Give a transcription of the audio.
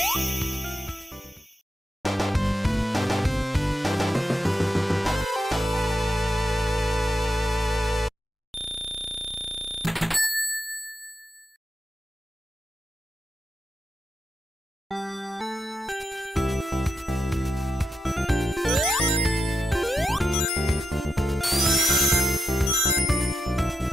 Yeah.